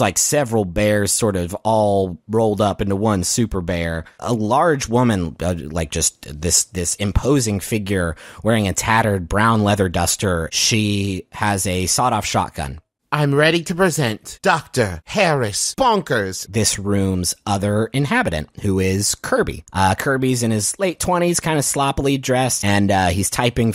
like several bears sort of all rolled up into one super bear. A large woman, uh, like just this this imposing figure wearing a tattered brown leather duster. She has a sawed-off shotgun. I'm ready to present Dr. Harris Bonkers. This room's other inhabitant, who is Kirby. Uh, Kirby's in his late 20s, kind of sloppily dressed, and uh, he's typing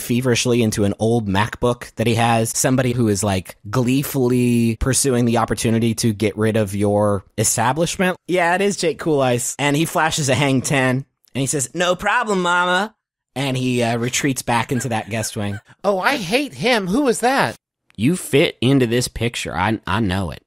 feverishly into an old MacBook that he has. Somebody who is like gleefully pursuing the opportunity to get rid of your establishment. Yeah, it is Jake Cool Ice. And he flashes a hang 10, and he says, No problem, mama. And he uh, retreats back into that guest wing. Oh, I hate him. Who is that? You fit into this picture. I I know it.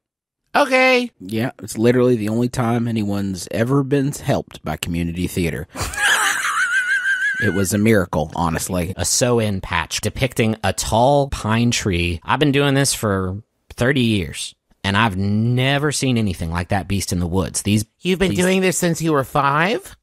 Okay. Yeah, it's literally the only time anyone's ever been helped by community theater. it was a miracle, honestly. A sew-in patch depicting a tall pine tree. I've been doing this for 30 years. And I've never seen anything like that beast in the woods. These You've been these- doing this since you were five?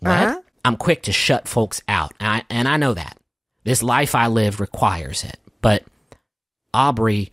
What? Huh? I'm quick to shut folks out, and I, and I know that. This life I live requires it. But, Aubrey,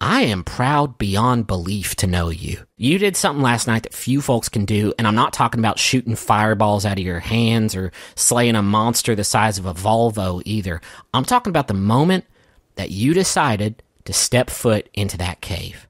I am proud beyond belief to know you. You did something last night that few folks can do, and I'm not talking about shooting fireballs out of your hands or slaying a monster the size of a Volvo either. I'm talking about the moment that you decided to step foot into that cave.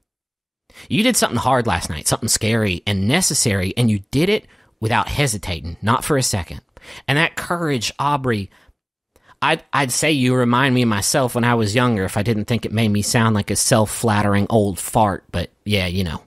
You did something hard last night, something scary and necessary, and you did it without hesitating, not for a second. And that courage, Aubrey, I'd, I'd say you remind me of myself when I was younger if I didn't think it made me sound like a self flattering old fart, but yeah, you know.